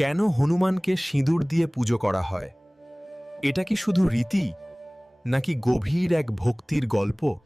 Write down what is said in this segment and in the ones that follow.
কেন হনুমানকে সিঁদুর দিয়ে পুজো করা হয়? এটা কি শুধু রীতি? নাকি গভীর এক ভক্তির গল্প?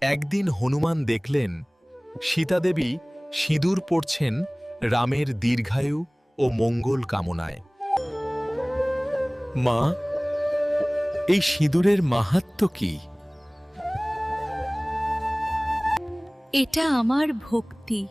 একদিন হনুমান দেখলেন, সীতাদেবী সিঁদুর পড়ছেন রামের দীর্ঘায়ু ও মঙ্গল কামনায়। মা, এই সিঁদুরের মাহাত্ম্য কি? এটা আমার ভক্তি।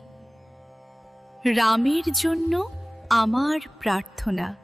রামের জন্য আমার প্রার্থনা।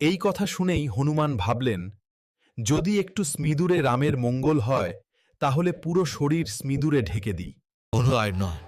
এই কথা শুনেই হনুমান ভাবলেন যদি একটু স্মিদুরে রামের মঙ্গল হয় তাহলে পুরো শরীর স্মিদুরে ঢেকে দিই। অনুয়ায় নয়।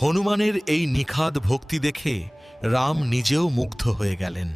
হনুমানের এই নিখাদ ভক্তি দেখে রাম নিজেও মুগ্ধ হয়ে গেলেন।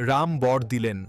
রাম বর দিলেন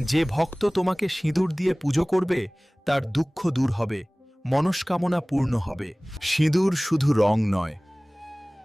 যে ভক্ত তোমাকে সিঁদুর দিয়ে পুজো করবে তার দুঃখ দূর হবে মনস্কামনা পূর্ণ হবে। সিঁদুর শুধু রং নয়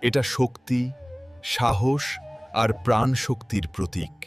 এটা শক্তি, সাহস আর প্রাণ শক্তির প্রতীক।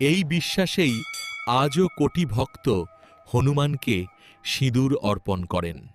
এই বিশ্বাসেই আজও কোটি ভক্ত হনুমানকে সিঁদুর অর্পণ করেন।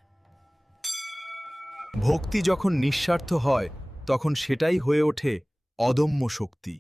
ভক্তি যখন নিঃস্বার্থ হয়, তখন সেটাই হয়ে ওঠে অদম্য শক্তি।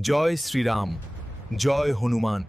জয় শ্রীরাম, জয় হনুমান।